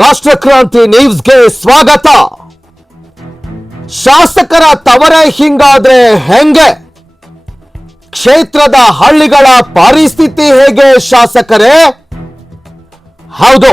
ರಾಷ್ಟ್ರಕ್ರಾಂತಿ ನ್ಯೂಸ್ಗೆ ಸ್ವಾಗತ. ಶಾಸಕರ ತವರೇ ಹಿಂಗಾದ್ರೆ ಹೆಂಗೆ? ಕ್ಷೇತ್ರದ ಹಳ್ಳಿಗಳ ಪರಿಸ್ಥಿತಿ ಹೇಗೆ ಶಾಸಕರೇ? ಹೌದು,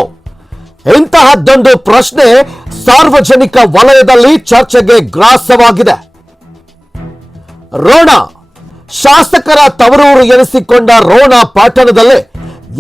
ಇಂತಹದ್ದೊಂದು ಪ್ರಶ್ನೆ ಸಾರ್ವಜನಿಕ ವಲಯದಲ್ಲಿ ಚರ್ಚೆಗೆ ಗ್ರಾಸವಾಗಿದೆ. ರೋಣ, ಶಾಸಕರ ತವರೂರು ಎನಿಸಿಕೊಂಡ ರೋಣ ಪಟ್ಟಣದಲ್ಲಿ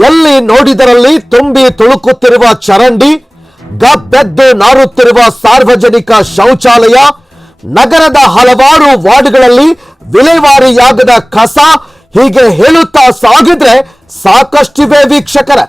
ಎಲ್ಲಿ ನೋಡಿದರಲ್ಲಿ ತುಂಬಿ ತುಳುಕುತ್ತಿರುವ ಚರಂಡಿ ಗಬ್ಬೆದ್ದು ನಾರುತ್ತಿರುವ ಸಾರ್ವಜನಿಕ ಶೌಚಾಲಯ, ನಗರದ ಹಲವಾರು ವಾರ್ಡ್ಗಳಲ್ಲಿ ವಿಲೇವಾರಿಯಾಗದ ಕಸ ಹೀಗೆ ಹೇಳುತ್ತಾ ಸಾಗಿದ್ರೆ ಸಾಕಷ್ಟಿವೆ ವೀಕ್ಷಕರ.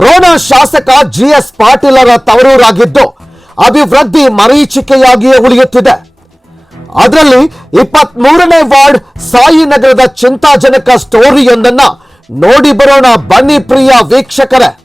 ರೋಣ ಶಾಸಕ ಜಿ ಎಸ್ ಪಾಟೀಲರ ತವರೂರಾಗಿದ್ದು ಅಭಿವೃದ್ಧಿ ಮರೀಚಿಕೆಯಾಗಿಯೇ ಉಳಿಯುತ್ತಿದೆ. ಅದರಲ್ಲಿ ಇಪ್ಪತ್ತ್ ಮೂರನೇ ವಾರ್ಡ್ ಸಾಯಿನಗರದ ಚಿಂತಾಜನಕ ಸ್ಟೋರಿಯೊಂದನ್ನ ನೋಡಿ ಬರೋಣ ಬನ್ನಿ ಪ್ರಿಯ ವೀಕ್ಷಕರೇ.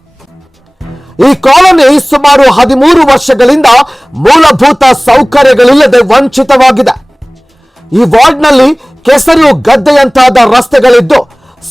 ಈ ಕಾಲೋನಿ ಸುಮಾರು ಹದಿಮೂರು ವರ್ಷಗಳಿಂದ ಮೂಲಭೂತ ಸೌಕರ್ಯಗಳಿಲ್ಲದೆ ವಂಚಿತವಾಗಿದೆ. ಈ ವಾರ್ಡ್ನಲ್ಲಿ ಕೆಸರು ಗದ್ದೆಯಂತಾದ ರಸ್ತೆಗಳಿದ್ದು,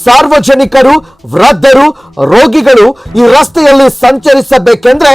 ಸಾರ್ವಜನಿಕರು, ವೃದ್ಧರು, ರೋಗಿಗಳು ಈ ರಸ್ತೆಯಲ್ಲಿ ಸಂಚರಿಸಬೇಕೆಂದ್ರೆ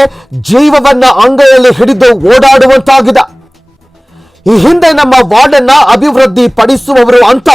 ಜೀವವನ್ನ ಅಂಗೈಯಲ್ಲಿ ಹಿಡಿದು ಓಡಾಡುವಂತಾಗಿದೆ. ಈ ಹಿಂದೆ ನಮ್ಮ ವಾರ್ಡನ್ನ ಅಭಿವೃದ್ಧಿ ಪಡಿಸುವವರು ಅಂತ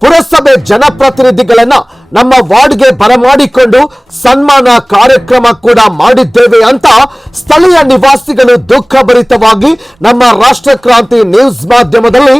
ಪುರಸಭೆ ಜನಪ್ರತಿನಿಧಿಗಳನ್ನ ನಮ್ಮ ವಾರ್ಡ್ಗೆ ಬರಮಾಡಿಕೊಂಡು ಸನ್ಮಾನ ಕಾರ್ಯಕ್ರಮ ಕೂಡ ಮಾಡಿದ್ದೇವೆ ಅಂತ ಸ್ಥಳೀಯ ನಿವಾಸಿಗಳು ದುಃಖಭರಿತವಾಗಿ ನಮ್ಮ ರಾಷ್ಟ್ರ ಕ್ರಾಂತಿ ನ್ಯೂಸ್ ಮಾಧ್ಯಮದಲ್ಲಿ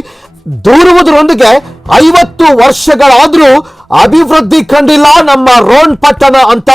ದೂರುವುದರೊಂದಿಗೆ ಐವತ್ತು ವರ್ಷಗಳಾದರೂ ಅಭಿವೃದ್ಧಿ ಕಂಡಿಲ್ಲ ನಮ್ಮ ರೋನ್ ಪಟ್ಟಣ ಅಂತ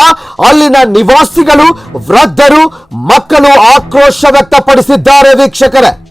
ಅಲ್ಲಿನ ನಿವಾಸಿಗಳು ವೃದ್ಧರು ಮಕ್ಕಳು ಆಕ್ರೋಶ ವ್ಯಕ್ತಪಡಿಸಿದ್ದಾರೆ ವೀಕ್ಷಕರೇ.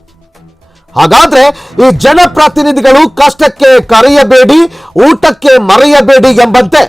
ಹಾಗಾದ್ರೆ ಈ ಜನಪ್ರತಿನಿಧಿಗಳು ಕಷ್ಟಕ್ಕೆ ಕರೆಯಬೇಡಿ, ಊಟಕ್ಕೆ ಮರೆಯಬೇಡಿ ಎಂಬಂತೆ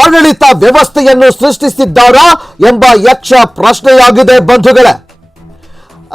ಆಡಳಿತ ವ್ಯವಸ್ಥೆಯನ್ನು ಸೃಷ್ಟಿಸಿದ್ದಾರಾ ಎಂಬ ಯಕ್ಷ ಪ್ರಶ್ನೆಯಾಗಿದೆ ಬಂಧುಗಳೇ.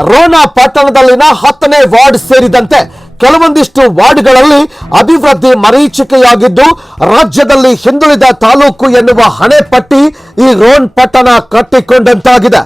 ರೋಣ ಪಟ್ಟಣದಲ್ಲಿನ ಹತ್ತನೇ ವಾರ್ಡ್ ಸೇರಿದಂತೆ ಕೆಲವೊಂದಿಷ್ಟು ವಾರ್ಡ್ಗಳಲ್ಲಿ ಅಭಿವೃದ್ಧಿ ಮರೀಚಿಕೆಯಾಗಿದ್ದು, ರಾಜ್ಯದಲ್ಲಿ ಹಿಂದುಳಿದ ತಾಲೂಕು ಎನ್ನುವ ಹಣೆಪಟ್ಟಿ ಈ ರೋನ್ ಪಟ್ಟಣ ಕಟ್ಟಿಕೊಂಡಂತಾಗಿದೆ.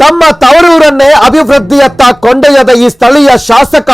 ತಮ್ಮ ತವರೂರನ್ನೇ ಅಭಿವೃದ್ಧಿಯತ್ತ ಕೊಂಡೊಯ್ಯದ ಈ ಸ್ಥಳೀಯ ಶಾಸಕ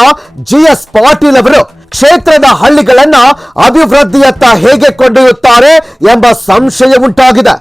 ಜಿ ಎಸ್ ಪಾಟೀಲ್ ಅವರು ಕ್ಷೇತ್ರದ ಹಳ್ಳಿಗಳನ್ನ ಅಭಿವೃದ್ಧಿಯತ್ತ ಹೇಗೆ ಕೊಂಡೊಯ್ಯುತ್ತಾರೆ ಎಂಬ ಸಂಶಯ ಉಂಟಾಗಿದೆ.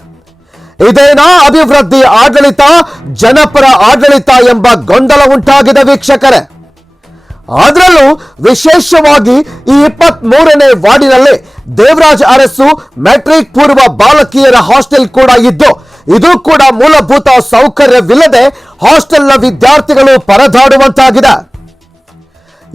ಇದೇನಾ ಅಭಿವೃದ್ಧಿ ಆಡಳಿತ, ಜನಪರ ಆಡಳಿತ ಎಂಬ ಗೊಂದಲ ಉಂಟಾಗಿದೆ ವೀಕ್ಷಕರೇ. ಅದರಲ್ಲೂ ವಿಶೇಷವಾಗಿ ಈ ಇಪ್ಪತ್ತ್ ಮೂರನೇ ವಾರ್ಡಿನಲ್ಲಿ ದೇವರಾಜ್ ಅರಸು ಮೆಟ್ರಿಕ್ ಪೂರ್ವ ಬಾಲಕಿಯರ ಹಾಸ್ಟೆಲ್ ಕೂಡ ಇದ್ದು ಇದು ಕೂಡ ಮೂಲಭೂತ ಸೌಕರ್ಯವಿಲ್ಲದೆ ಹಾಸ್ಟೆಲ್ನ ವಿದ್ಯಾರ್ಥಿಗಳು ಪರದಾಡುವಂತಾಗಿದೆ.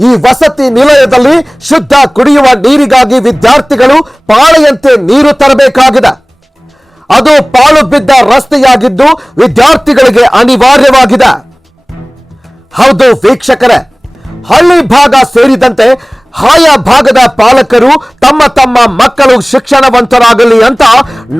ಈ ವಸತಿ ನಿಲಯದಲ್ಲಿ ಶುದ್ಧ ಕುಡಿಯುವ ನೀರಿಗಾಗಿ ವಿದ್ಯಾರ್ಥಿಗಳು ಪಾಳೆಯಂತೆ ನೀರು ತರಬೇಕಾಗಿದೆ. ಅದು ಪಾಳು ಬಿದ್ದ ರಸ್ತೆಯಾಗಿದ್ದು ವಿದ್ಯಾರ್ಥಿಗಳಿಗೆ ಅನಿವಾರ್ಯವಾಗಿದೆ. ಹೌದು ವೀಕ್ಷಕರೇ, ಹಳ್ಳಿ ಭಾಗ ಸೇರಿದಂತೆ ಆಯಾ ಭಾಗದ ಪಾಲಕರು ತಮ್ಮ ತಮ್ಮ ಮಕ್ಕಳು ಶಿಕ್ಷಣವಂತರಾಗಲಿ ಅಂತ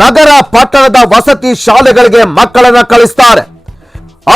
ನಗರ ಪಟ್ಟಣದ ವಸತಿ ಶಾಲೆಗಳಿಗೆ ಮಕ್ಕಳನ್ನ ಕಳಿಸ್ತಾರೆ.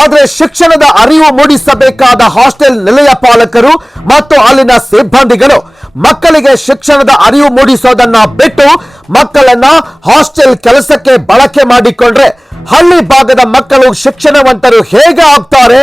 ಆದರೆ ಶಿಕ್ಷಣದ ಅರಿವು ಮೂಡಿಸಬೇಕಾದ ಹಾಸ್ಟೆಲ್ ನಿಲಯ ಪಾಲಕರು ಮತ್ತು ಅಲ್ಲಿನ ಸಿಬ್ಬಂದಿಗಳು ಮಕ್ಕಳಿಗೆ ಶಿಕ್ಷಣದ ಅರಿವು ಮೂಡಿಸೋದನ್ನ ಬಿಟ್ಟು ಮಕ್ಕಳನ್ನ ಹಾಸ್ಟೆಲ್ ಕೆಲಸಕ್ಕೆ ಬಳಕೆ ಮಾಡಿಕೊಂಡ್ರೆ ಹಳ್ಳಿ ಭಾಗದ ಮಕ್ಕಳು ಶಿಕ್ಷಣವಂತರು ಹೇಗೆ ಆಗ್ತಾರೆ,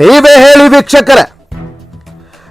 ನೀವೇ ಹೇಳಿ ವೀಕ್ಷಕರೇ.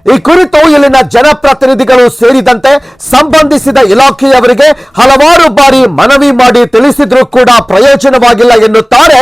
ಈ ಕುರಿತು ಇಲ್ಲಿನ ಜನಪ್ರತಿನಿಧಿಗಳು ಸೇರಿದಂತೆ ಸಂಬಂಧಿಸಿದ ಇಲಾಖೆಯವರಿಗೆ ಹಲವಾರು ಬಾರಿ ಮನವಿ ಮಾಡಿ ತಿಳಿಸಿದ್ರೂ ಕೂಡ ಪ್ರಯೋಜನವಾಗಿಲ್ಲ ಎನ್ನುತ್ತಾರೆ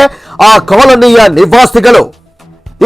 ಆ ಕಾಲೋನಿಯ ನಿವಾಸಿಗಳು.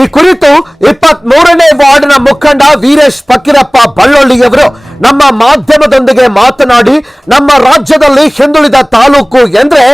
ಈ ಕುರಿತು ಇಪ್ಪತ್ತ್ ಮೂರನೇ ವಾರ್ಡ್ನ ಮುಖಂಡ ವೀರೇಶ್ ಫಕೀರಪ್ಪ ಬಳ್ಳೊಳ್ಳಿಯವರು ನಮ್ಮ ಮಾಧ್ಯಮದೊಂದಿಗೆ ಮಾತನಾಡಿ, ನಮ್ಮ ರಾಜ್ಯದಲ್ಲಿ ಹಿಂದುಳಿದ ತಾಲೂಕು ಎಂದ್ರೆ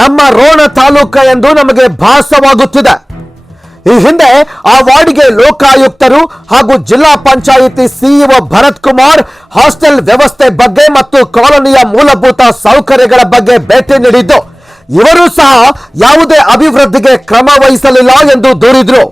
ನಮ್ಮ ರೋಣ ತಾಲೂಕ ಎಂದು ನಮಗೆ ಭಾಸವಾಗುತ್ತಿದೆ. ಈ ಹಿಂದೆ ಆ ವಾರ್ಡ್ಗೆ ಲೋಕಾಯುಕ್ತರು ಹಾಗೂ ಜಿಲ್ಲಾ ಪಂಚಾಯಿತಿ ಸಿಇಒ ಭರತ್ ಕುಮಾರ್ ಹಾಸ್ಟೆಲ್ ವ್ಯವಸ್ಥೆ ಬಗ್ಗೆ ಮತ್ತು ಕಾಲೋನಿಯ ಮೂಲಭೂತ ಸೌಕರ್ಯಗಳ ಬಗ್ಗೆ ಭೇಟಿ ನೀಡಿದ್ದು. ಇವರು ಸಹ ಯಾವುದೇ ಅಭಿವೃದ್ಧಿಗೆ ಕ್ರಮ ವಹಿಸಲಿಲ್ಲ ಎಂದು ದೂರಿದ್ರು.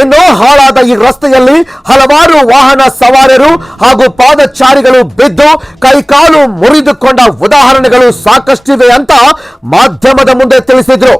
ಇನ್ನು ಹಾಳಾದ ಈ ರಸ್ತೆಯಲ್ಲಿ ಹಲವಾರು ವಾಹನ ಸವಾರರು ಹಾಗೂ ಪಾದಚಾರಿಗಳು ಬಿದ್ದು ಕೈಕಾಲು ಮುರಿದುಕೊಂಡ ಉದಾಹರಣೆಗಳು ಸಾಕಷ್ಟಿವೆ ಅಂತ ಮಾಧ್ಯಮದ ಮುಂದೆ ತಿಳಿಸಿದ್ರು.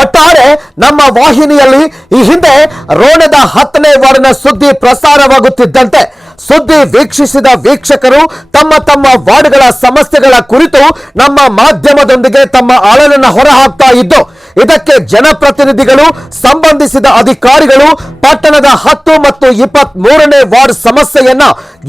ಒಟ್ಟಾರೆ ನಮ್ಮ ವಾಹಿನಿಯಲ್ಲಿ ಈ ಹಿಂದೆ ರೋಣದ ಹತ್ತನೇ ವಾರ್ಡ್ನ ಸುದ್ದಿ ಪ್ರಸಾರವಾಗುತ್ತಿದ್ದಂತೆ ಸುದ್ದಿ ವೀಕ್ಷಿಸಿದ ವೀಕ್ಷಕರು ತಮ್ಮ ತಮ್ಮ ವಾರ್ಡ್ಗಳ ಸಮಸ್ಯೆಗಳ ಕುರಿತು ನಮ್ಮ ಮಾಧ್ಯಮದೊಂದಿಗೆ ತಮ್ಮ ಅಳಲನ್ನು ಹೊರಹಾಕ್ತಾ ಇದ್ದು, ಇದಕ್ಕೆ ಜನಪ್ರತಿನಿಧಿಗಳು, ಸಂಬಂಧಿಸಿದ ಅಧಿಕಾರಿಗಳು, ಪಟ್ಟಣದ ಹತ್ತು ಮತ್ತು ಇಪ್ಪತ್ತ್ ಮೂರನೇ ವಾರ್ಡ್ ಸಮಸ್ಯೆಯನ್ನ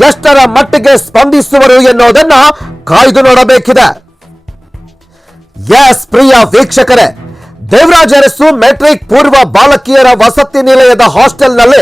ಎಷ್ಟರ ಮಟ್ಟಿಗೆ ಸ್ಪಂದಿಸುವರು ಎನ್ನುವುದನ್ನ ಕಾಯ್ದು ನೋಡಬೇಕಿದೆ. ಎಸ್, ಪ್ರಿಯ ವೀಕ್ಷಕರೇ ದೇವರಾಜ ಅರಸು ಮೆಟ್ರಿಕ್ ಪೂರ್ವ ಬಾಲಕಿಯರ ವಸತಿ ನಿಲಯದ ಹಾಸ್ಟೆಲ್ನಲ್ಲಿ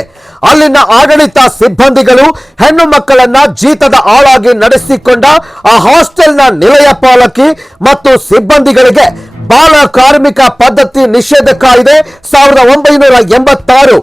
ಅಲ್ಲಿನ ಆಡಳಿತ ಸಿಬ್ಬಂದಿಗಳು ಹೆಣ್ಣು ಮಕ್ಕಳನ್ನ ಜೀತದ ಆಳಾಗಿ ನಡೆಸಿಕೊಂಡ ಆ ಹಾಸ್ಟೆಲ್ನ ನಿಲಯ ಪಾಲಕಿ ಮತ್ತು ಸಿಬ್ಬಂದಿಗಳಿಗೆ ಬಾಲ ಕಾರ್ಮಿಕ ಪದ್ಧತಿ ನಿಷೇಧ ಕಾಯ್ದೆ ಸಾವಿರದ ಒಂಬೈನೂರ ಎಂಬತ್ತಾರು.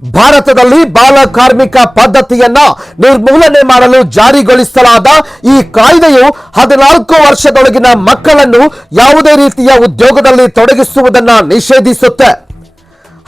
ಭಾರತದಲ್ಲಿ ಬಾಲ ಕಾರ್ಮಿಕ ಪದ್ಧತಿಯನ್ನ ನಿರ್ಮೂಲನೆ ಮಾಡಲು ಜಾರಿಗೊಳಿಸಲಾದ ಈ ಕಾಯ್ದೆಯು ಹದಿನಾಲ್ಕು ವರ್ಷದೊಳಗಿನ ಮಕ್ಕಳನ್ನು ಯಾವುದೇ ರೀತಿಯ ಉದ್ಯೋಗದಲ್ಲಿ ತೊಡಗಿಸುವುದನ್ನು ನಿಷೇಧಿಸುತ್ತೆ.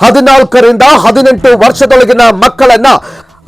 ಹದಿನಾಲ್ಕರಿಂದ ಹದಿನೆಂಟು ವರ್ಷದೊಳಗಿನ ಮಕ್ಕಳನ್ನ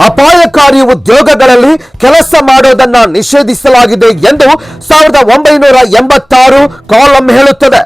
ಅಪಾಯಕಾರಿ ಉದ್ಯೋಗಗಳಲ್ಲಿ ಕೆಲಸ ಮಾಡುವುದನ್ನು ನಿಷೇಧಿಸಲಾಗಿದೆ ಎಂದು ಸಾವಿರದ ಒಂಬೈನೂರ ಎಂಬತ್ತಾರು ಕಾಲಂ ಹೇಳುತ್ತದೆ.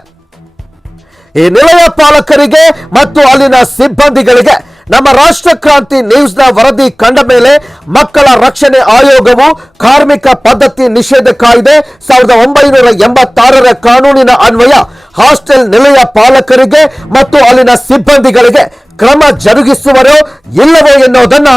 ಈ ನಿಲಯ ಪಾಲಕರಿಗೆ ಮತ್ತು ಅಲ್ಲಿನ ಸಿಬ್ಬಂದಿಗಳಿಗೆ ನಮ್ಮ ರಾಷ್ಟ್ರ ಕ್ರಾಂತಿ ನ್ಯೂಸ್ನ ವರದಿ ಕಂಡ ಮೇಲೆ ಮಕ್ಕಳ ರಕ್ಷಣೆ ಆಯೋಗವು ಕಾರ್ಮಿಕ ಪದ್ಧತಿ ನಿಷೇಧ ಕಾಯ್ದೆ ಸಾವಿರದ ಒಂಬೈನೂರ ಎಂಬತ್ತಾರರ ಕಾನೂನಿನ ಅನ್ವಯ, ಹಾಸ್ಟೆಲ್ ನಿಲಯ ಪಾಲಕರಿಗೆ ಮತ್ತು ಅಲ್ಲಿನ ಸಿಬ್ಬಂದಿಗಳಿಗೆ ಕ್ರಮ ಜರುಗಿಸುವರು ಇಲ್ಲವೋ ಎನ್ನುವುದನ್ನು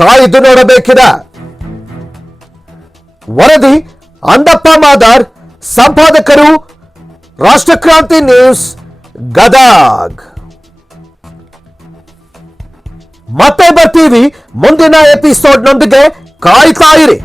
ಕಾಯ್ದು ನೋಡಬೇಕಿದೆ. ವರದಿ, ಅಂದಪ್ಪ ಮಾದಾರ್, ಸಂಪಾದಕರು ರಾಷ್ಟ್ರಕ್ರಾಂತಿ ನ್ಯೂಸ್, ಗದಗ್. ಮತ್ತೆ ಬರ್ತೀವಿ ಮುಂದಿನ ಎಪಿಸೋಡ್ನೊಂದಿಗೆ ಕಾಯ್ತಾ ಇರಿ.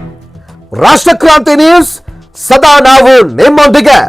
ರಾಷ್ಟ್ರಕ್ರಾಂತಿ ನ್ಯೂಸ್ ಸದಾ ನಾವು ನಿಮ್ಮೊಂದಿಗೆ.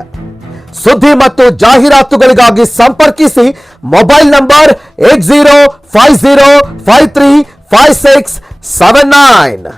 ಸುದ್ದಿ ಮತ್ತು ಜಾಹೀರಾತುಗಳಿಗಾಗಿ ಸಂಪರ್ಕಿಸಿ mobile number eight zero five zero five three five six seven nine.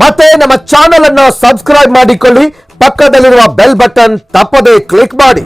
ಮತ್ತೆ ನಮ್ಮ ಚಾನೆಲ್ ಅನ್ನು ಸಬ್ಸ್ಕ್ರೈಬ್ ಮಾಡಿಕೊಳ್ಳಿ. ಪಕ್ಕದಲ್ಲಿರುವ ಬೆಲ್ ಬಟನ್ ತಪ್ಪದೇ ಕ್ಲಿಕ್ ಮಾಡಿ.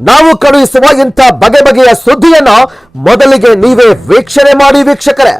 ನಾವು ಕಳುಹಿಸುವ ಇಂಥ ಬಗೆ ಬಗೆಯ ಸುದ್ದಿಯನ್ನು ಮೊದಲಿಗೆ ನೀವೇ ವೀಕ್ಷಣೆ ಮಾಡಿ ವೀಕ್ಷಕರೇ.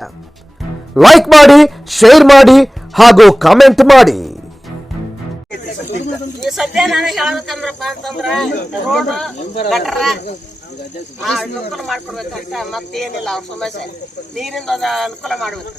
ಲೈಕ್ ಮಾಡಿ ಶೇರ್ ಮಾಡಿ ಹಾಗೂ ಕಾಮೆಂಟ್ ಮಾಡಿ. ಸದ್ಯ ನನಗೆ ಹೇಳ್ಬೇಕಂದ್ರಪ್ಪ ಅಂತಂದ್ರ ರೋಡ್ ಆ ಅನುಕೂಲ ಮಾಡ್ಕೊಡ್ಬೇಕಂತ ಮತ್ತೇನಿಲ್ಲ ಅವ್ರ ಸಮಸ್ಯೆ. ನೀರಿಂದ ಅನುಕೂಲ ಮಾಡ್ಬೇಕು.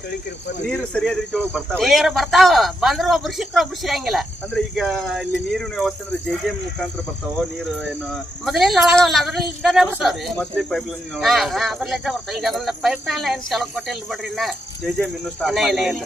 ನೀರು ಸರಿಯಾದ ರೀತಿ ಒಳಗೆ ಬರ್ತಾವ? ನೀರು ಬರ್ತಾವ. ಬಂದ್ರು ಒಬ್ರು ಸಿಕ್ಕ್ರ ಒಬ್ರು ಸಿಗಂಗಿಲ್ಲ. ಅಂದ್ರೆ ಈಗ ಇಲ್ಲಿ ನೀರಿನ ವ್ಯವಸ್ಥೆ ಅಂದ್ರೆ ಜೆ ಜೆ ಮುಖಾಂತರ ಬರ್ತಾವ? ನೀರು ಏನು ಮೊದಲಿನ ನಳದವಲ್ಲ ಅದ್ರಲ್ಲಿಂದನೇ ಬರ್ತಾವ. ಮೊದ್ಲೇ ಪೈಪ್ ಲೈನ್ ಹಾ ಬರ್ತಾವೆ. ಈಗ ಅದನ್ನ ಪೈಪ್ ಮ್ಯಾಲ ಏನ್ ಚಲೋ ಕೊಟ್ಟಿಲ್ಲ ಬಿಡ್ರಿ ಇನ್ನ. ಜೆ ಜೆ ಇನ್ನೂ ಸ್ಟಾರ್ಟ್ ಇಲ್ಲ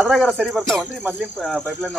ಅದ್ರಾಗಾರ ಸರಿ ಬರ್ತಾವನ್ರಿ ಮೊದ್ಲಿನ ಪೈಪ್ ಲೈನ್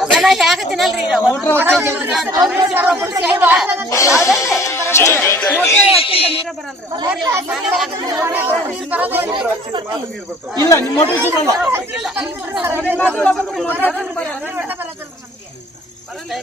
ಅದನ್ನ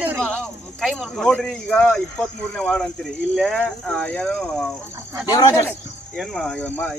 ನಿಮ್ಮ ನೋಡ್ರಿ ಈಗ ಇಪ್ಪತ್ತ್ ಮೂರನೇ ವಾರ್ಡ್ ಅಂತೀರಿ. ಇಲ್ಲೇ ಏನು ಹೆಣ್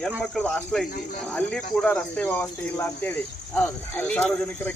ಹೆಣ್ಮಕ್ಳದ್ದು ಹಾಸ್ಟೆಲ್ ಐತಿ ಅಲ್ಲಿ ಕೂಡ ರಸ್ತೆ ವ್ಯವಸ್ಥೆ ಇಲ್ಲ ಅಂತೇಳಿ ಹೌದು ಸಾರ್ವಜನಿಕರ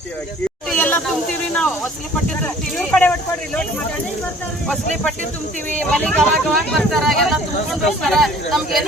ಎಲ್ಲ ತುಂಬ್ತೀವಿ ನಾವು ಹೊಸಲಿ ಪಟ್ಟಿ ತುಂಬ್ತೀವಿ ಹೊಸಲಿ ಪಟ್ಟಿ ತುಂಬ್ತೀವಿ ಮನೆಗೆ ಅವಾಗ ಅವಾಗ ಬರ್ತಾರ ಎಲ್ಲ ತುಂಬ್ಕೊಂಡು ಹೋಗ್ತಾರ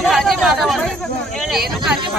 ಕಾಳಜಿ ಮಾಡವಲ್ಲ ಏನು ಕಾಳಜಿ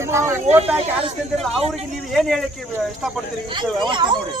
ನಿಮ್ಮ ಓಟ್ ಹಾಕಿ ಆರಿಸ್ಕೊಂತಿರಲ್ಲ ಅವ್ರಿಗೆ ನೀವು ಏನ್ ಹೇಳಿಕೆ ಇಷ್ಟಪಡ್ತೀರಿ ವ್ಯವಸ್ಥೆ ನೋಡಿ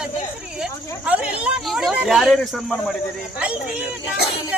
ಅಧ್ಯಕ್ಷರಿಗೆ ಅವರೆಲ್ಲ ನೋಡಿದಾರೆ ಯಾರ್ಯಾರಿಗೆ ಸನ್ಮಾನ ಮಾಡಿದಿರಿ ಅಲ್ರಿ ನಾವು ಈಗ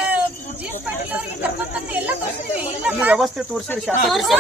ಜೀನ್ಸ್ ಪಾಟೀಲ್ ಅವರಿಗೆ ಕರ್ಕೊಂಡ್ ಬಂದು ಎಲ್ಲ ತೋರಿಸ್ತೀವಿ ಇಲ್ಲ ಇಲ್ಲಿ ವ್ಯವಸ್ಥೆ ತೋರಿಸಿರಿ ಶಾಸಕರಿಗೆ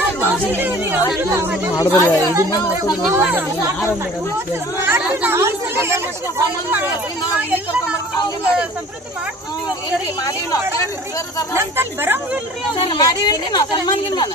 ಸಂಸ್ಕೃತಿ ಮಾಡ್ತೀವಿ ಬರೋ ನಾವು ಸನ್ಮಾನ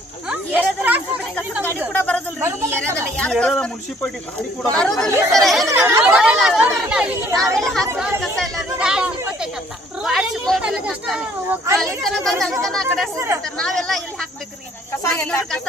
ಮುನ್ಸಿಪಾಲ್ಟಿ ಗಾಡಿ ಕೂಡ ನಾವೆಲ್ಲ ಇಲ್ಲಿ ಹಾಕ್ಬೇಕ್ರಿ ಕಸ ಎಲ್ಲ ಕಸ.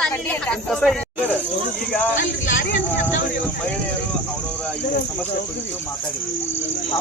ಈಗ ಮಹಿಳೆಯರು ಈಗ ಸಮಸ್ಯೆ ಕುರಿತು ಮಾತಾಡಿದ್ವಿ ಆ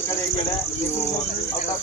ಕಡೆ ಈ ಕಡೆ ನೀವು ಅವಕಾಶ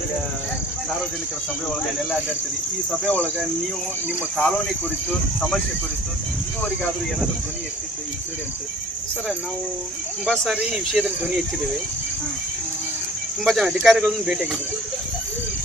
ಈಗ ಸಾರ್ವಜನಿಕರ ಸಭೆ ಒಳಗೆ ಎಲ್ಲ ಅಡ್ಡಾಡ್ತೀರಿ ಈ ಸಭೆ ಒಳಗೆ ನೀವು ನಿಮ್ಮ ಕಾಲೋನಿ ಕುರಿತು ಸಮಸ್ಯೆ ಕುರಿತು ಇದುವರೆಗಾದರೂ ಏನಾದರೂ ಧ್ವನಿ ಎತ್ತಿದ್ದು ಇನ್ಸಿಡೆಂಟ್ ಸರ್ ನಾವು ತುಂಬ ಸಾರಿ ಈ ವಿಷಯದಲ್ಲಿ ಧ್ವನಿ ಎತ್ತಿದ್ದೇವೆ ತುಂಬ ಜನ ಅಧಿಕಾರಿಗಳನ್ನು ಭೇಟಿಯಾಗಿದ್ದೀವಿ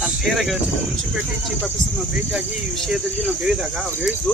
ನಾನು ಕ್ಲಿಯರಾಗಿ ಹೇಳ್ತೀನಿ ಮುನ್ಸಿಪಾಲಿಟಿ ಚೀಫ್ ಭೇಟಿಯಾಗಿ ಈ ವಿಷಯದಲ್ಲಿ ನಾವು ಹೇಳಿದಾಗ ಅವ್ರು ಹೇಳಿದ್ದು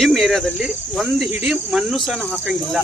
ನಿಮ್ಮ ಏರಿಯಾದಲ್ಲಿ ಒಂದು ಹಿಡಿ ಮಣ್ಣು ಸಹ ಹಾಕಂಗಿಲ್ಲ.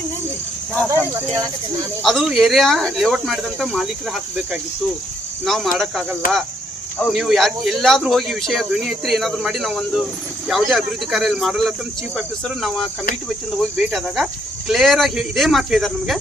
ಅದು ಏರಿಯಾ ಲೇಔಟ್ ಮಾಡಿದಂಥ ಮಾಲೀಕರು ಹಾಕಬೇಕಾಗಿತ್ತು. ನಾವು ಮಾಡೋಕ್ಕಾಗಲ್ಲ. ನೀವು ಯಾ ಎಲ್ಲಾದ್ರೂ ಹೋಗಿ ವಿಷಯ ಧ್ವನಿ ಎತ್ತಿ ಏನಾದ್ರು ಮಾಡಿ ನಾವು ಒಂದು ಯಾವುದೇ ಅಭಿವೃದ್ಧಿ ಕಾರ್ಯ ಮಾಡಲ್ಲ ಅಂತ ಚೀಫ್ ಆಫೀಸರ್ ನಾವು ಕಮಿಟಿ ವತಿಯಿಂದ ಹೋಗಿ ಭೇಟಿ ಆದಾಗ ಕ್ಲಿಯರ್ ಆಗಿ ಇದೇ ಮಾತು ಹೇಳಿದಾರೆ ನಮಗೆ.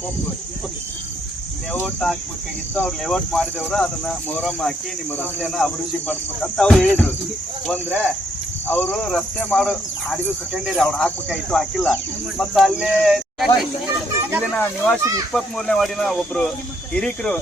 ಲೇಔಟ್ ಹಾಕ್ಬೇಕಾಗಿತ್ತು ಅವ್ರು ಲೇಔಟ್ ಮಾಡಿದವರು ಅದನ್ನ ಮೊಹರಂ ಹಾಕಿ ನಿಮ್ಮ ರಸ್ತೆಯನ್ನ ಅಭಿವೃದ್ಧಿ ಪಡಿಸ್ಬೇಕಂತ ಅವ್ರು ಹೇಳಿದ್ರು. ಅಂದ್ರೆ ಅವರು ರಸ್ತೆ ಮಾಡೋ ಮಾಡಿದ್ರು ಸೆಕೆಂಡ್ ಇಯರ್ ಅವ್ರು ಹಾಕ್ಬೇಕಾಗಿತ್ತು ಹಾಕಿಲ್ಲ. ಮತ್ತೆ ಅಲ್ಲೇ ಇಲ್ಲಿನ ನಿವಾಸಿ ಇಪ್ಪತ್ತ್ ಮೂರನೇ ವಾರ್ಡಿನ ಒಬ್ರು ಹಿರಿಕರು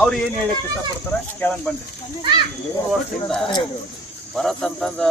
ಅವ್ರು ಏನ್ ಹೇಳಕ್ ಇಷ್ಟಪಡ್ತಾರೆ? ಕೇಳನ್ ಬನ್ರಿ. ಭರತ್ ಅಂತಂದ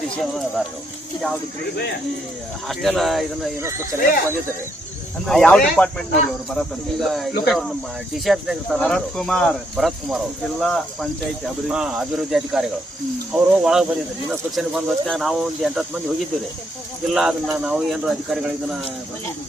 ಡಿಸಿ ಸೇವೆ ಅದಾರ ಹಾಸ್ಟೆಲ್ ಇದನ್ನ ಇನ್ಸ್ಪೆಕ್ಷನ್ ಬಂದಿದ್ದಾರೆ ಅಂದ್ರೆ ಯಾವ ಡಿಪಾರ್ಟ್ಮೆಂಟ್ ಅವ್ರು? ಭರತ್ ಅಂತ. ಈಗ ನಮ್ಮ ಡಿ ಸಿ ಭರತ್ ಕುಮಾರ್. ಭರತ್ ಕುಮಾರ್ ಅವರು. ಜಿಲ್ಲಾ ಪಂಚಾಯತ್ ಅಭಿವೃದ್ಧಿ. ಅಭಿವೃದ್ಧಿ ಅಧಿಕಾರಿಗಳು. ಅವರು ಒಳಗೆ ಬಂದಿದ್ದಾರೆ. ಸೂಚನೆ ಬಂದ ಹೊತ್ತಿನ ನಾವು ಒಂದು ಎಂಟತ್ತು ಮಂದಿ ಹೋಗಿದ್ದೀವಿ ಇಲ್ಲ ಅದನ್ನ ನಾವು ಏನಾರು ಅಧಿಕಾರಿಗಳು ಇದನ್ನ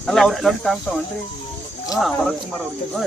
ಅಲ್ಲ ಅವ್ರ ಕಣ್ ಕಾಣ್ತಾವನ್ರಿ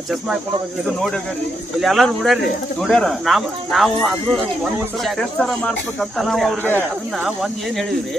ಚಸ್ಮಾ ಹಾಕೊಂಡು ಇದು ಬಂದಿದ್ದೀವಿ ನೋಡಿ ಹೋಗ್ಯಾರ್ರಿ ಇಲ್ಲಿ ಎಲ್ಲ ನೋಡ್ಯಾರ್ರಿ. ನೋಡ್ಯಾರ? ನಾವು ನಾವು ಅದ್ರ ಒಂದು ಟೆಸ್ಟ್ ತರ ಮಾಡಿಸ್ಬೇಕಂತ ನಾವು ಅವ್ರಿಗೆ ಅದನ್ನ ಒಂದ್ ಏನ್ ಹೇಳಿದ್ರಿ?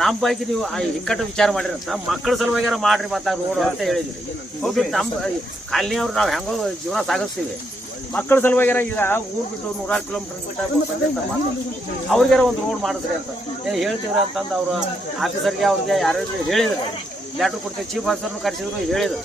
ನಮ್ಮ ಪೈಕಿ ನೀವು ಇಕ್ಕಟ್ಟು ವಿಚಾರ ಮಾಡಿರಿ ಅಂತ ಮಕ್ಕಳ ಸಲುವಾಗಿಯಾರ ಮಾಡ್ರಿ ಮತ್ತ ರೋಡ್ ಅಂತ ಹೇಳಿದ್ರಿ. ಹೋಗಿ ಕಾಲನಿ ಅವ್ರು ನಾವು ಹೆಂಗೋ ಜೀವನ ಸಾಗಿಸ್ತೀವಿ. ಮಕ್ಕಳ ಸಲುವಾಗಿಯಾರ ಈಗ ಊರ್ ಬಿಟ್ಟು ನೂರಾರು ಕಿಲೋಮೀಟರ್ ಬಿಟ್ಟು ಅವ್ರಿಗಾರ ಒಂದು ರೋಡ್ ಮಾಡಿದ್ರಿ ಅಂತ. ಹೇಳ್ತೀವ್ರಿ ಅಂತಂದು ಅವರು ಆಫೀಸರ್ಗೆ ಅವ್ರಿಗೆ ಯಾರು ಹೇಳಿದ್ರು. ಲೆಟ್ರ್ ಕೊಡ್ತೀವಿ ಚೀಫ್ ಆಫೀಸರ್ನು ಕರೆಸಿದ್ರು, ಹೇಳಿದ್ರು.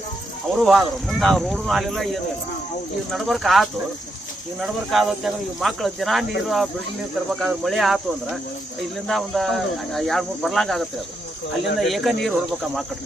ಅವರು ಹೋದ್ರು. ಮುಂದೆ ಆ ರೋಡ್ನು ಆಗಲಿಲ್ಲ, ಏನೂ ಇಲ್ಲ. ಈಗ ನಡ್ಬರ್ಕ ಆತು. ಈಗ ನಡ್ಬರ್ಕ ಆದ ಹೊತ್ನ್ಯಾಗ ಈಗ ಮಕ್ಕಳು ದಿನ ನೀರು ಬಿಲ್ಡಿಂಗ್ ನೀರು ತರಬೇಕಾದ್ರೆ ಮಳೆ ಆತು ಅಂದ್ರೆ ಇಲ್ಲಿಂದ ಒಂದು ಎರಡು ಮೂರು ಬರ್ಲಂಗ ಆಗುತ್ತೆ ಅದು. ಅಲ್ಲಿಂದ ಏಕ ನೀರು ಹೊಡ್ಬೇಕು ಆ ಮಕ್ಕಳು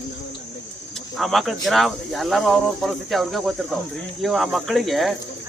ಆ ಮಕ್ಕಳು ದಿನ ಎಲ್ಲರೂ ಅವ್ರವ್ರ ಪರಿಸ್ಥಿತಿ ಅವ್ರಿಗೆ ಗೊತ್ತಿರ್ತಾವೆ. ಈಗ ಆ ಮಕ್ಕಳಿಗೆ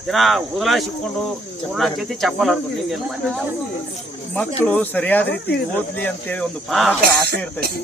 ದಿನ ಸಿಕ್ಕೊಂಡು ಮೂರ್ನಾಲ್ಕು ಜೊತೆ ಚಪ್ಪಲ್ ಮಕ್ಕಳು ಸರಿಯಾದ ರೀತಿಗೆ ಓದ್ಲಿ ಅಂತೇಳಿ ಒಂದು ಪಾಲಕರ ಆಸೆ ಇರ್ತೈತಿ.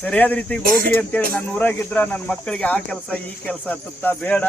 ಸರಿಯಾದ ರೀತಿಗೆ ಹೋಗ್ಲಿ ಅಂತೇಳಿ ನನ್ನ ಊರಾಗಿದ್ರ ನನ್ನ ಮಕ್ಕಳಿಗೆ ಆ ಕೆಲಸ ಈ ಕೆಲಸ ತುತ್ತ ಬೇಡ.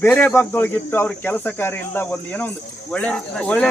ಬೇರೆ ಭಾಗದೊಳಗಿಟ್ಟು ಅವ್ರ ಕೆಲಸ ಕಾರ್ಯ ಇಲ್ಲ ಒಂದು ಏನೋ ಒಂದು ಒಳ್ಳೆ ಒಳ್ಳೆ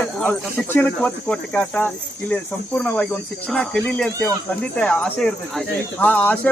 ಶಿಕ್ಷಣಕ್ಕೆ ಒತ್ತು ಕೊಟ್ಟ ಕಾಟ ಇಲ್ಲಿ ಸಂಪೂರ್ಣವಾಗಿ ಒಂದು ಶಿಕ್ಷಣ ಕಲೀಲಿ ಅಂತೇಳಿ ಒಂದು ತಾಯಿ ಆಸೆ ಇರ್ತೈತಿ. ಆ ಆಸೆ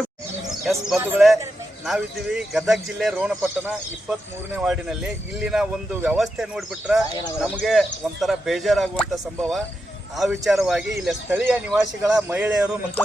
ಎಸ್ ಬಂಧುಗಳೇ ನಾವಿದ್ದೀವಿ ಗದಗ ಜಿಲ್ಲೆ ರೋಣಪಟ್ಟಣ ಇಪ್ಪತ್ತ್ ಮೂರನೇ ವಾರ್ಡಿನಲ್ಲಿ. ಇಲ್ಲಿನ ಒಂದು ವ್ಯವಸ್ಥೆ ನೋಡಿಬಿಟ್ರೆ ನಮಗೆ ಒಂಥರ ಬೇಜಾರಾಗುವಂಥ ಸಂಭವ. ಆ ವಿಚಾರವಾಗಿ ಇಲ್ಲಿ ಸ್ಥಳೀಯ ನಿವಾಸಿಗಳ, ಮಹಿಳೆಯರು ಮತ್ತು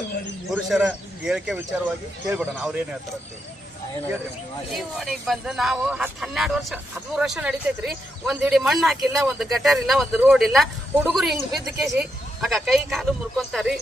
ಪುರುಷರ ಹೇಳಿಕೆ ವಿಚಾರವಾಗಿ ಕೇಳ್ಬಿಡೋಣ. ಅವ್ರೇನು ಹೇಳ್ತಾರಂತೆ ಹೇಳ್ರಿ. ಈ ಓಣಿಗೆ ಬಂದು ನಾವು ಹತ್ತು ಹನ್ನೆರಡು ವರ್ಷ, ಹದಿಮೂರು ವರ್ಷ ನಡೀತೈತ್ರಿ. ಒಂದ್ ಇಡೀ ಮಣ್ಣು ಹಾಕಿಲ್ಲ, ಒಂದು ಗಟರ್ ಇಲ್ಲ, ಒಂದು ರೋಡ್ ಇಲ್ಲ. ಹುಡುಗರು ಹಿಂಗ್ ಬಿದ್ದ ಕೇಸಿ, ಆಗ ಕೈ ಕಾಲು ಮುರ್ಕೊಂತಾರಿ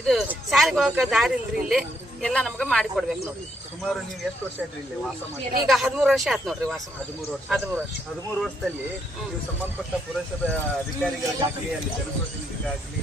ಇದು ಸಾರಿಗೆ ಹೋಗಕ್ಕೆ ದಾರಿ ಇಲ್ರಿ ಇಲ್ಲಿ. ಎಲ್ಲ ನಮ್ಗೆ ಮಾಡಿ ಕೊಡ್ಬೇಕು ಸುಮಾರು ನೀವು ಎಷ್ಟು ವರ್ಷ ಇದ್ರಿ ಇಲ್ಲಿ ವಾಸ ಮಾಡಿ ಈಗ ಹದಿಮೂರು ವರ್ಷ ಆಯ್ತು ನೋಡ್ರಿ ವಾಸ ಹದಿಮೂರು ವರ್ಷ. ಹದಿಮೂರು ವರ್ಷ. ಹದಿಮೂರು ವರ್ಷದಲ್ಲಿ ನೀವು ಸಂಬಂಧಪಟ್ಟ ಪುರಸಭೆ ಅಧಿಕಾರಿಗಳಿಗಾಗಲಿ ಅಲ್ಲಿ ಜನಪ್ರತಿನಿಧಿಗಾಗಲಿ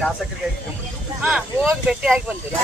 ಶಾಸಕರಿಗಾಗಿ ಹಾ ಹೋಗಿ ಭೇಟಿಯಾಗಿ ಆಗಿ ಬಂದಿರಿ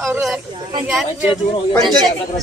ಅವರು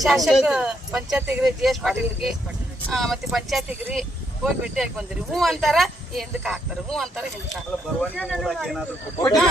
ಶಾಸಕ ಪಂಚಾಯತಿಗ್ರಿ ಜಿ ಎಸ್ ಪಾಟೀಲ್ಗೆ ಮತ್ತೆ ಮತ್ತೆ ಪಂಚಾಯತಿಗ್ರಿ ಹೋಗಿ ಭೇಟಿ ಆಗಿ ಬಂದಿರಿ. ಹೂ ಅಂತಾರ ಹಿಂದಕ್ಕೆ ಹಾಕ್ತಾರ. ಹ್ಞೂ ಅಂತಾರ ಹಿಂದಕ್ಕೆ ಹಾಕ್ತಾರ. ಹಾ,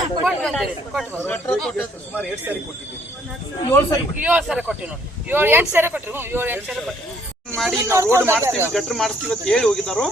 ಏಳು ಸರಿ ಏಳು ಸರಿ ಕೊಟ್ಟಿವಿ ನೋಡಿ. ಏಳು ಎಂಟು ಸರಿ ಕೊಟ್ರಿ ಹ್ಞೂ ಏಳು ಎಂಟು ಸರಿ ಕೊಟ್ರಿ ಮಾಡಿ ನಾವು ರೋಡ್ ಮಾಡ್ತೀವಿ ಗಟ್ರ್ ಮಾಡಿಸ್ತೀವಿ ಅಂತ ಹೇಳಿ ಹೋಗಿದ್ದಾರೋ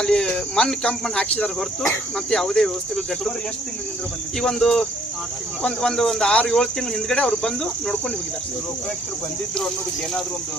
ಅಲ್ಲಿ ಮಣ್ಣು ಕೆಂಪು ಮಣ್ಣು ಹಾಕ್ಸಿದಾರೆ ಹೊರತು ಮತ್ತೆ ಯಾವುದೇ ವ್ಯವಸ್ಥೆಗಳು ಗಟ್ರ ಎಷ್ಟು ತಿಂಗಳಿಂದ ಬಂದಿದೆ ಈ ಒಂದು ಒಂದು ಒಂದು ಒಂದು ಆರು ಏಳು ತಿಂಗಳ ಹಿಂದ್ಗಡೆ ಅವ್ರು ಬಂದು ನೋಡ್ಕೊಂಡು ಹೋಗಿದ್ದಾರೆ. ಲೋಕಾಯುಕ್ತರು ಬಂದಿದ್ರು ಅನ್ನೋದಕ್ಕೆ ಏನಾದ್ರು ಒಂದು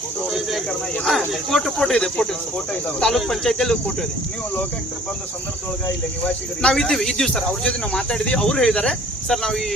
ಫೋಟೋ ಫೋಟೋ ಇದೆ? ಫೋಟೋ ಫೋಟೋ ಇದಾವೆ ತಾಲೂಕ್ ಪಂಚಾಯತಿಯಲ್ಲಿ ಫೋಟೋ ಇದೆ. ನೀವು ಲೋಕಾಯುಕ್ತರು ಬಂದ ಸಂದರ್ಭದೊಳಗ ಇಲ್ಲಿ ನಿವಾಸಿಗಳು ನಾವು ಇದ್ದೀವಿ ಇದ್ದೀವಿ ಸರ್. ಅವ್ರ ಜೊತೆ ನಾವು ಮಾತಾಡಿದ್ವಿ. ಅವ್ರು ಹೇಳಿದ್ದಾರೆ ಸರ್ ನಾವು ಈ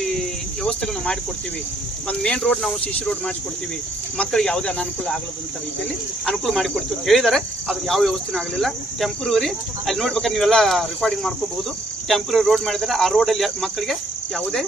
ವ್ಯವಸ್ಥೆಗಳನ್ನ ಮಾಡಿಕೊಡ್ತೀವಿ. ಒಂದು ಮೇನ್ ರೋಡ್ ನಾವು ಸಿ ಸಿ ರೋಡ್ ಮಾಡಿಸ್ಕೊಡ್ತೀವಿ. ಮಕ್ಕಳಿಗೆ ಯಾವುದೇ ಅನಾನುಕೂಲ ಆಗಲದಂತ ರೀತಿಯಲ್ಲಿ ಅನುಕೂಲ ಮಾಡಿಕೊಡ್ತೀವಿ ಅಂತ ಹೇಳಿದ್ದಾರೆ. ಅದು ಯಾವ ವ್ಯವಸ್ಥೆನೂ ಆಗಲಿಲ್ಲ. ಟೆಂಪ್ರವರಿ ಅಲ್ಲಿ ನೋಡ್ಬೇಕಾದ್ರೆ ನೀವೆಲ್ಲ ರೆಕಾರ್ಡಿಂಗ್ ಮಾಡ್ಕೋಬಹುದು. ಟೆಂಪ್ರವರಿ ರೋಡ್ ಮಾಡಿದರೆ ಆ ರೋಡಲ್ಲಿ ಮಕ್ಕಳಿಗೆ ಯಾವುದೇ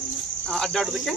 ಅಡ್ಡಾಡೋದಕ್ಕೆ?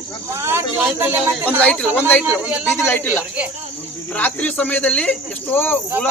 ಒಂದು ಲೈಟ್ ಇಲ್ಲ ಒಂದು ಲೈಟ್ ಇಲ್ಲ ಒಂದು ಬೀದಿ ಲೈಟ್ ಇಲ್ಲ. ರಾತ್ರಿ ಸಮಯದಲ್ಲಿ ಎಷ್ಟೋ ಹುಳ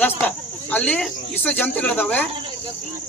ರಸ್ತೆ. ಅಲ್ಲಿ ಇಸ ಜಂತುಗಳಿದಾವೆ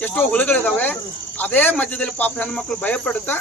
ಎಷ್ಟೋ ಹುಳುಗಳಿದಾವೆ. ಅದೇ ಮಧ್ಯದಲ್ಲಿ ಪಾಪ ಹೆಣ್ಮಕ್ಳು ಭಯ ಪಡುತ್ತಾ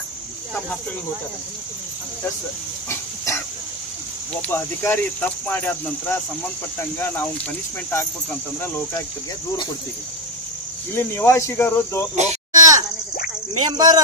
ತಮ್ಮ ಹಾಸ್ಟೆಲ್ಗೆ ಹೋಗ್ತಾರೆ. ಎಸ್ ಒಬ್ಬ ಅಧಿಕಾರಿ ತಪ್ಪು ಮಾಡಿ ಆದ ನಂತರ ಸಂಬಂಧಪಟ್ಟಂಗ ನಾವು ಪನಿಷ್ಮೆಂಟ್ ಆಗ್ಬೇಕಂತಂದ್ರೆ ಲೋಕಾಯುಕ್ತರಿಗೆ ದೂರು ಕೊಡ್ತೀವಿ. ಇಲ್ಲಿ ನಿವಾಸಿಗರು ದೋ- ಲೋ- ಮೆಂಬರ್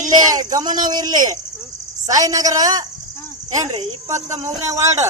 ಇಲ್ಲಿ ಗಮನವಿರ್ಲಿ ಸಾಯಿನಗರ ಏನ್ರಿ ಇಪ್ಪತ್ತ ಮೂರನೇ ವಾರ್ಡ್.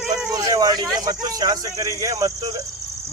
ಇಪ್ಪತ್ಮೂರನೇ ವಾರ್ಡಿಗೆ ಮತ್ತು ಶಾಸಕರಿಗೆ ಮತ್ತು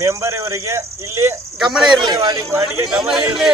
ಮೆಂಬರ್ ಇವರಿಗೆ ಇಲ್ಲಿ ಗಮನ ಇರಲಿ. ವಾರ್ಡಿಗೆ ಗಮನ ಇರಲಿ.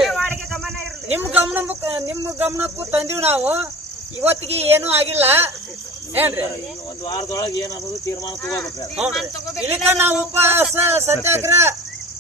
ನಿಮ್ ಗಮನ ನಿಮ್ ಗಮನಕ್ಕೂ ತಂದಿವ್ ನಾವು. ಇವತ್ತಿಗೆ ಏನೂ ಆಗಿಲ್ಲ. ಏನ್ರಿ? ಒಂದು ವಾರದೊಳಗೆ ಏನನ್ನೋದು ತೀರ್ಮಾನ ತಗೋಬೇಕು. ಇಲ್ಲಿ ನಾವು ಉಪವಾಸ ಸತ್ಯಾಗ್ರಹ.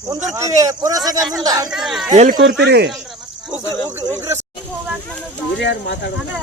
ಕುಂದಿರ್ತೀವಿ ಪುರಸಭೆ ಮುಂದ. ಎಲ್ಲಿ ಕೂರ್ತೀರಿ? ಉಗ್ರ- ಹಿರಿಯರು ಮಾತಾಡೋದು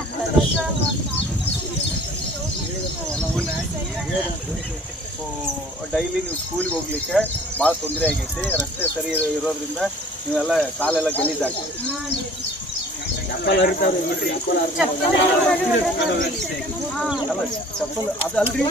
ಡೈಲಿ ನೀವು ಸ್ಕೂಲ್ಗೆ ಹೋಗ್ಲಿಕ್ಕೆ ಭಾಳ ತೊಂದರೆ ಆಗೈತಿ. ರಸ್ತೆ ಸರಿ ಇರೋ- ಇರೋದ್ರಿಂದ ನೀವೆಲ್ಲ ಕಾಲೆಲ್ಲ ಗಲೀಜಾಗ್ತದೆ.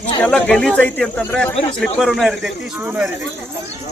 ಈಗೆಲ್ಲ ಗಲೀಜ್ ಐತಿ ಅಂತಂದ್ರೆ ಸ್ಲಿಪ್ಪರ್ ಹರಿದೈತಿ ಶೂನು ಹರಿದೈತಿ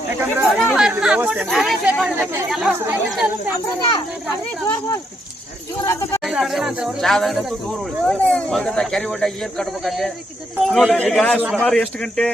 ಯಾಕಂದ್ರೆ ವ್ಯವಸ್ಥೆ ಈಗ ಸುಮಾರು ಎಷ್ಟು ಗಂಟೆ?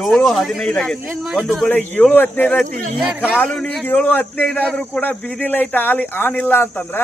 ಏಳು ಹದಿನೈದು ಆಗೈತಿ. ಒಂದು ಬೆಳೆ ಏಳು ಹದಿನೈದು ಐತಿ ಈ ಕಾಲೋನಿಗೆ ಏಳು ಹದಿನೈದು ಆದ್ರೂ ಕೂಡ ಬೀದಿ ಲೈಟ್ ಆನ್ ಇಲ್ಲ ಅಂತಂದ್ರ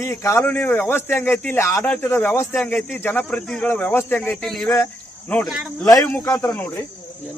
ಈ ಕಾಲೋನಿ ವ್ಯವಸ್ಥೆ ಹೆಂಗೈತಿ, ಇಲ್ಲಿ ಆಡಳಿತದ ವ್ಯವಸ್ಥೆ ಹೆಂಗೈತಿ, ಜನಪ್ರತಿನಿಧಿಗಳ ವ್ಯವಸ್ಥೆ ಹೆಂಗೈತಿ ನೀವೇ ನೋಡ್ರಿ. ಲೈವ್ ಮುಖಾಂತರ ನೋಡ್ರಿ.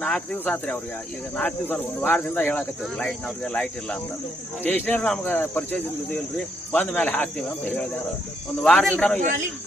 ನಾಲ್ಕು ದಿವಸ ಆತ್ರಿ ಅವ್ರಿಗೆ. ಈಗ ನಾಲ್ಕು ದಿವಸ ಒಂದು ವಾರದಿಂದ ಹೇಳಕತ್ತೀವಿ. ಲೈಟ್ ಅವ್ರಿಗೆ ಲೈಟ್ ಇಲ್ಲ ಅಂತ. ಸ್ಟೇಷನರ್ ನಮ್ಗೆ ಪರಿಚಯ ಇದು ಇಲ್ರಿ. ಬಂದ ಮೇಲೆ ಹಾಕ್ತೀವಿ ಅಂತ ಹೇಳಿದಾರ. ಒಂದು ವಾರದಿಂದ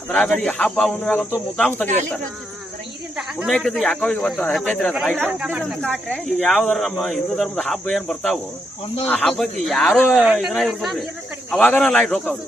ಅದ್ರಾಗ ಹಬ್ಬ ಹುಣ್ಣಿಮೆಗಂತೂ ಮುದ್ದಾಮ್ ತೆಗಿರ್ತಾರೆ ಹುಣ್ಣಿಮೆಕಿದ್ದು ಯಾಕೋ ಈಗ ಇವತ್ತು ಹತ್ತೈತ್ರಿ ಅದು ಲೈಟ್ ಈಗ ಯಾವ್ದಾರ ನಮ್ಮ ಹಿಂದೂ ಧರ್ಮದ ಹಬ್ಬ ಏನ್ ಬರ್ತಾವು ಆ ಹಬ್ಬಕ್ಕೆ ಯಾರೋ ಇದನ್ನ ಇರ್ತದ್ರಿ ಅವಾಗನ ಲೈಟ್ ಹೋಗ್ತಾವ್ರಿ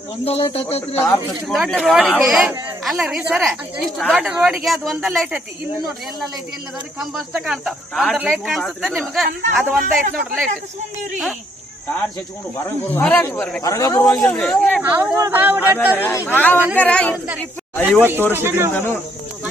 ದೊಡ್ಡ ರೋಡಿಗೆ ಅಲ್ಲ ರೀ ಸರ್ ಇಷ್ಟು ದೊಡ್ಡ ರೋಡಿಗೆ ಅದು ಒಂದ ಲೈಟ್ ಐತಿ ಇಲ್ಲಿ ನೋಡ್ರಿ ಎಲ್ಲ ಲೈಟ್ ಎಲ್ಲದ ಕಂಬ ಅಷ್ಟ ಕಾಣ್ತಾವ. ಒಂದ್ ಲೈಟ್ ಕಾಣಿಸುತ್ತೆ ನಿಮ್ಗ. ಅದು ಒಂದ ಐತಿ ನೋಡ್ರಿ ಲೈಟ್ ತಾರ್ ಹಚ್ಕೊಂಡು ಹೊರಗೆ ಹೊರಗೆ ಬರ್ಬೇಕು. ಹೊರಗೆ ಬರುವಂಗಿಲ್ರಿ ಐವತ್ತು ವರ್ಷದಿಂದನು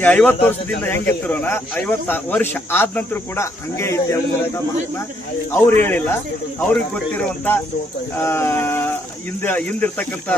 ಈ ಐವತ್ತು ವರ್ಷದಿಂದ ಹೆಂಗಿತ್ತಿರೋನ ಐವತ್ತ ವರ್ಷ ಆದ ನಂತರ ಕೂಡ ಹಂಗೆ ಐತಿ ಅನ್ನುವಂತ ಮಾತನ್ನ ಅವ್ರು ಹೇಳಿಲ್ಲ. ಅವ್ರಿಗೆ ಗೊತ್ತಿರುವಂತ ಹಿಂದೆ ಹಿಂದಿರ್ತಕ್ಕಂಥ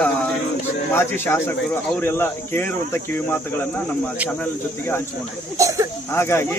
ಮಾಜಿ ಶಾಸಕರು, ಅವರೆಲ್ಲ ಕೇಳಿರುವಂತ ಕಿವಿ ಮಾತುಗಳನ್ನ ನಮ್ಮ ಚಾನೆಲ್ ಜೊತೆಗೆ ಹಂಚ್ಕೊಂಡ್ರು. ಹಾಗಾಗಿ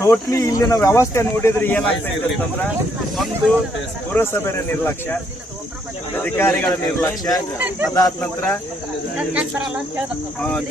ಟೋಟ್ಲಿ ಇಲ್ಲಿನ ವ್ಯವಸ್ಥೆ ನೋಡಿದ್ರೆ ಏನಾಗ್ತೈತೆ ಅಂತಂದ್ರೆ, ಒಂದು ಪುರಸಭೆ ನಿರ್ಲಕ್ಷ್ಯ ಅಧಿಕಾರಿಗಳ ನಿರ್ಲಕ್ಷ್ಯ. ಅದಾದ ನಂತರ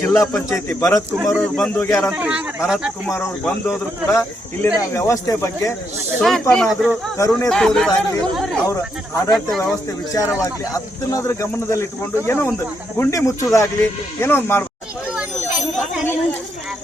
ಜಿಲ್ಲಾ ಪಂಚಾಯತಿ ಭರತ್ ಕುಮಾರ್ ಅವ್ರು ಬಂದು ಹೋಗ್ಯಾರಂತ್ರಿ. ಭರತ್ ಕುಮಾರ್ ಅವ್ರು ಬಂದು ಹೋದ್ರು ಕೂಡ ಇಲ್ಲಿನ ವ್ಯವಸ್ಥೆ ಬಗ್ಗೆ ಸ್ವಲ್ಪನಾದ್ರೂ ಕರುಣೆ ತೋರಿದಾಗ್ಲಿ, ಅವ್ರ ಆಡಳಿತ ವ್ಯವಸ್ಥೆ ವಿಚಾರವಾಗ್ಲಿ, ಅದನ್ನಾದ್ರೂ ಗಮನದಲ್ಲಿ ಇಟ್ಕೊಂಡು ಏನೋ ಒಂದು ಗುಂಡಿ ಮುಚ್ಚೋದಾಗ್ಲಿ, ಏನೋ ಒಂದು ಮಾಡ್ಬೇಕು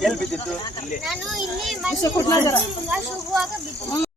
ಎಲ್ಲಿ ಬಿದ್ದಿತ್ತು?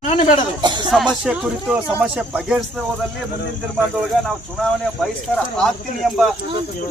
ಸಮಸ್ಯೆ ಕುರಿತು, ಸಮಸ್ಯೆ ಬಗೆಹರಿಸದೆ ಹೋದಲ್ಲಿ ಮುಂದಿನ ದಿನಮಾನದೊಳಗ ನಾವು ಚುನಾವಣೆ ಬಹಿಷ್ಕಾರ ಆಗ್ತೀನಿ ಎಂಬ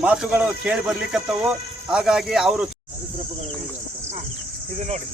ಮಾತುಗಳು ಕೇಳಿ ಬರ್ಲಿಕ್ಕತ್ತವು. ಹಾಗಾಗಿ ಅವರು ಇದು ನೋಡಿ.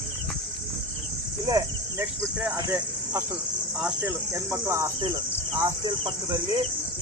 ಇಲ್ಲೇ ನೆಕ್ಸ್ಟ್ ಬಿಟ್ರೆ ಅದೇ ಹಾಸ್ಟೆಲ್ ಹಾಸ್ಟೆಲ್ ಹೆಣ್ಮಕ್ಳ ಹಾಸ್ಟೆಲ್ ಹಾಸ್ಟೆಲ್ ಪಕ್ಕದಲ್ಲಿ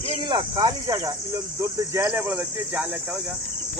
ಏನಿಲ್ಲ, ಖಾಲಿ ಜಾಗ. ಇಲ್ಲೊಂದು ದೊಡ್ಡ ಜಾಲೆ ಬೆಳೆದೈತಿ. ಜಾಲೆ ಕೆಳಗ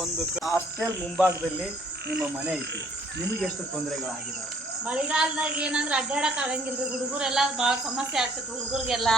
ಒಂದು ಹಾಸ್ಟೆಲ್ ಮುಂಭಾಗದಲ್ಲಿ ನಿಮ್ಮ ಮನೆ ಐತಿ. ನಿಮಗೆ ಎಷ್ಟು ತೊಂದರೆಗಳಾಗಿದ್ದಾವೆ ಮಳೆಗಾಲದಾಗ ಏನಂದ್ರೆ ಅಡ್ಡಾಡಕ್ ಆಗಂಗಿಲ್ರಿ. ಹುಡುಗರೆಲ್ಲ ಭಾಳ ಸಮಸ್ಯೆ ಆಗ್ತೈತಿ ಹುಡುಗರಿಗೆಲ್ಲ.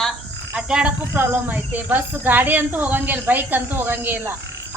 ಅಡ್ಡಾಡಕ್ಕೂ ಪ್ರಾಬ್ಲಮ್ ಐತಿ. ಬಸ್ ಗಾಡಿ ಅಂತೂ ಹೋಗಂಗಿಲ್ಲ ಬೈಕ್ ಅಂತೂ ಹೋಗಂಗೇ ಇಲ್ಲ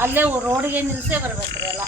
ಅಲ್ಲೇ ರೋಡ್ಗೆ ನಿಲ್ಸೇ ಬರ್ಬೇಕ್ರಿ ಎಲ್ಲ.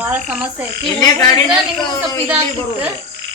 ಭಾಳ ಸಮಸ್ಯೆ ಐತಿ. ಇವತ್ತ ಸ್ವಲ್ಪ ಇದಾಗ್ತಿತ್ತು.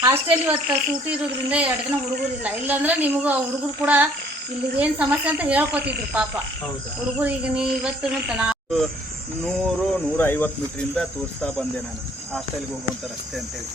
ಹಾಸ್ಟೆಲ್ ಇವತ್ತು ಸೂಟಿ ಇರೋದ್ರಿಂದ ಎರಡು ದಿನ ಹುಡುಗರಿಲ್ಲ ಇಲ್ಲಾಂದ್ರೆ ನಿಮಗೂ ಹುಡುಗರು ಕೂಡ ಇಲ್ಲಿ ಏನು ಸಮಸ್ಯೆ ಅಂತ ಹೇಳ್ಕೊತಿದ್ರು ಪಾಪ. ಹುಡುಗರು ಈಗ ನೀ ಇವತ್ತು ನಾ ನೂರು ನೂರ ಐವತ್ತು ಮೀಟ್ರಿಂದ ತೋರಿಸ್ತಾ ಬಂದೆ ನಾನು. ಹಾಸ್ಟೆಲ್ಗೆ ಹೋಗುವಂಥ ರಸ್ತೆ ಅಂತೇಳಿ.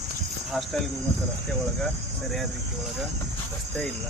ಹಾಸ್ಟೆಲ್ಗೆ ಹೋಗುವಂಥ ರಸ್ತೆ ಒಳಗೆ, ಸರಿಯಾದ ರೀತಿ ಒಳಗೆ ರಸ್ತೆ ಇಲ್ಲ.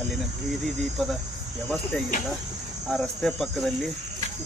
ಅಲ್ಲಿನ ಬೀದಿ ದೀಪದ ವ್ಯವಸ್ಥೆ ಇಲ್ಲ. ಆ ರಸ್ತೆ ಪಕ್ಕದಲ್ಲಿ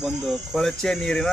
ಒಂದು ಕೊಳಚೆ ನೀರಿನ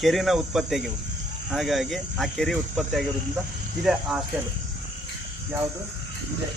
ಕೆರಿನ ಉತ್ಪತ್ತಿಯಾಗಿವೆ ಹಾಗಾಗಿ ಆ ಕೆರೆ ಉತ್ಪತ್ತಿ ಆಗಿರೋದ್ರಿಂದ ಇದೆ ಹಾಸ್ಟೆಲ್ ಯಾವುದು? ಇದೆ.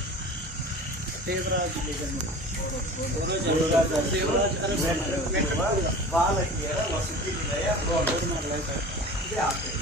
ಬಾಲಕಿಯರ ವಸತಿ ನಿಲಯ ಇದೆ ಹಾಸ್ಟೆಲ್